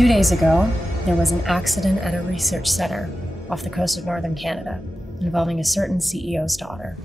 Two days ago, there was an accident at a research center off the coast of northern Canada involving a certain CEO's daughter.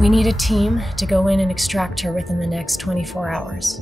We need a team to go in and extract her within the next 24 hours.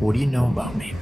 What do you know about me?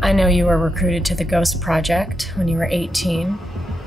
I know you were recruited to the Ghost Project when you were 18.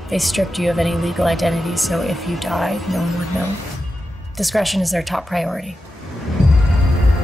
They stripped you of any legal identity, so if you died, no one would know. Discretion is their top priority.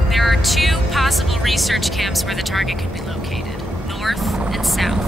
There are two possible research camps where the target could be located north and south.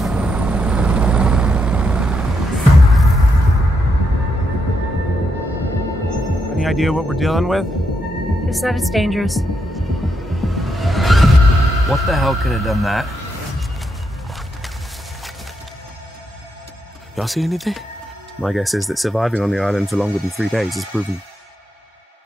Any idea what we're dealing with? Just that it's dangerous. What the hell could have done that? Y'all see anything? My guess is that surviving on the island for longer than three days has proven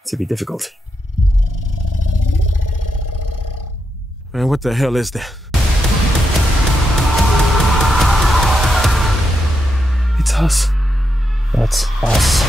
to be difficult. Man, what the hell is that? It's us. That's us.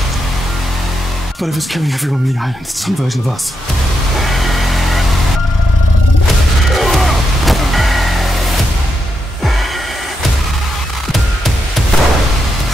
But if it's killing everyone on the island, it's some version of us.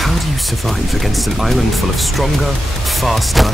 How do you survive against an island full of stronger, faster,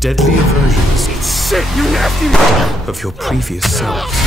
deadlier versions Shit, you nasty! of your previous selves?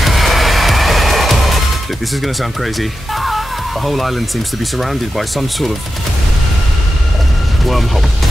Look, this is gonna sound crazy. The whole island seems to be surrounded by some sort of wormhole.